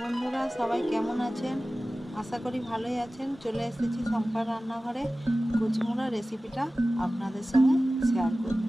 বন্ধুরা, সবাই কেমন আছেন? আশা করি ভালোই আছেন। চলে এসেছি সম্পার রান্নাঘরে। কুচমুড়া রেসিপিটা আপনাদের সঙ্গে শেয়ার করব।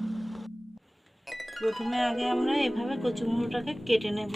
প্রথমে আগে আমরা এভাবে কচুমুড়োটাকে কেটে নেব।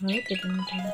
করে এইভাবে কেটে নিতে হবে।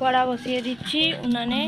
কড়া বসিয়ে দিচ্ছি উনানে।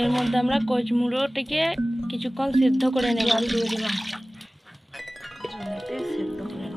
এর মধ্যে আমরা কচমুড়োটিকে কিছুক্ষণ সিদ্ধ করে নেব। দিয়ে দিলাম জলেতে সেদ্ধ করে নেব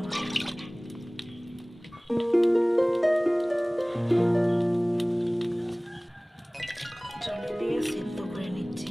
দিয়ে সেদ্ধ করে নিচ্ছি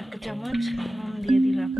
এক চামচ নুন দিয়ে দিলাম।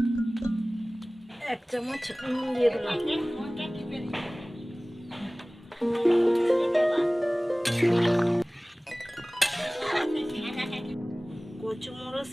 এক চামচ নুন দিয়ে দিলাম।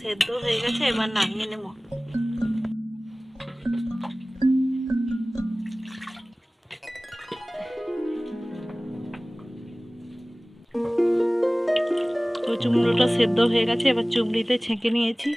সেদ্ধ হয়ে গেছে, এবার নামিয়ে নেব। কচুমুড়োটা সেদ্ধ হয়ে গেছে, এবার চুমড়িতে ছেঁকে নিয়েছি।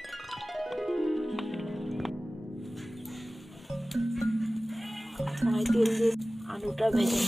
কড়াই তেল দিয়ে আলুটা ভেজে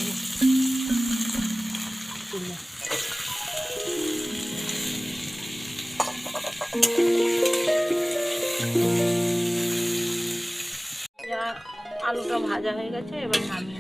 ভাজা হয়ে গেছে, এবার নামিয়ে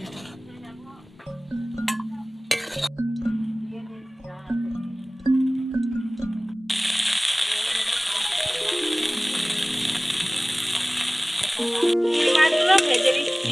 চিংড়ি মাছগুলো ভেজে দিচ্ছি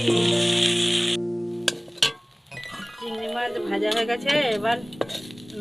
চিংড়ি মাছ ভাজা হয়ে গেছে, এবার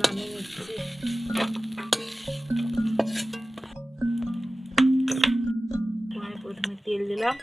নামিয়ে নিচ্ছি। প্রথমে তেল দিলাম।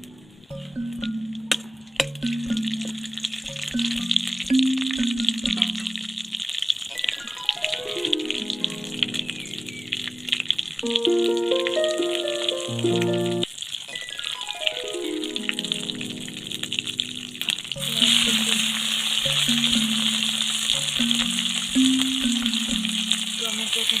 টমেটো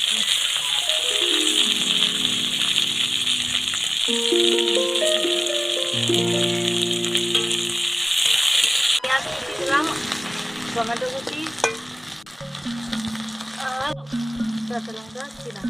কুচি আর কাঁচা লঙ্কা চিরা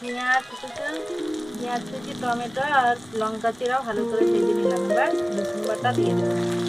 পেঁয়াজ কুচিটা পেঁয়াজ কুচি, টমেটো আর লঙ্কা চিরা ভালো করে ভেজে নিলাম। এবার দিয়ে দিলাম।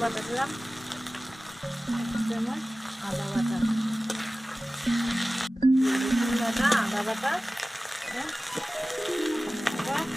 বাটা দিলাম চামচ আদা বাটা। রসুন বাটা আদা বাটা। চামচ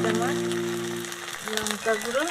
চামচ লঙ্কা গুঁড়ো।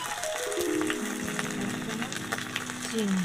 চিনি।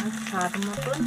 আর স্বাদ মতন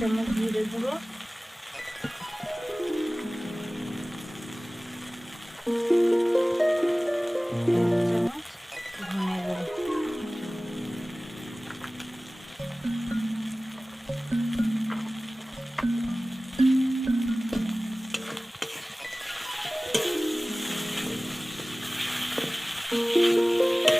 চামচ জিরে গুঁড়ো।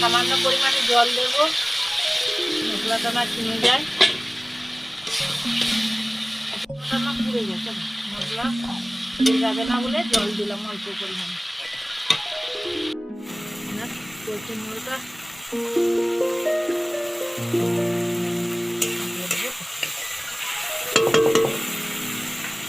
সামান্য পরিমাণে জল দেবো। মশলাটা না চিনে যায় না পুড়ে গেছে, মশলা। পুড়ে যাবে না বলে জল দিলাম অল্প পরিমাণে। কচি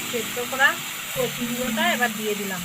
সেদ্ধ করা কচি এবার দিয়ে দিলাম।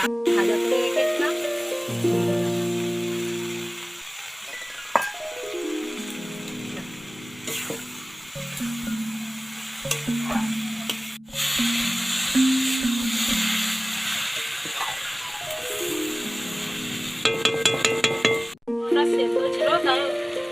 ভাজা করে রেখেছিলাম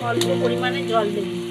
অল্প পরিমাণে জল দেবো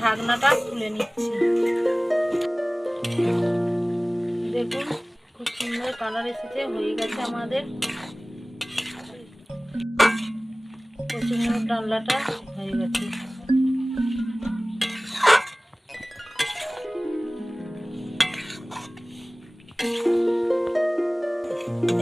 ঢাকনাটা খুলে নিচ্ছি। দেখুন, খুব সুন্দর কালার এসেছে, হয়ে গেছে আমাদের। কচুমুড়োর ডালনাটা হয়ে গেছে।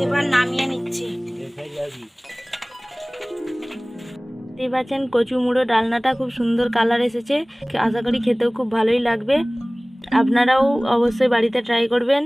এবার নামিয়ে নিচ্ছি। দেখতে পাচ্ছেন কচু মুড়ো, ডালনাটা খুব সুন্দর কালার এসেছে। আশা করি খেতেও খুব ভালোই লাগবে। আপনারাও অবশ্যই বাড়িতে ট্রাই করবেন।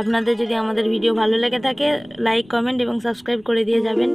আপনাদের যদি আমাদের ভিডিও ভালো লেগে থাকে লাইক কমেন্ট এবং সাবস্ক্রাইব করে দিয়ে যাবেন।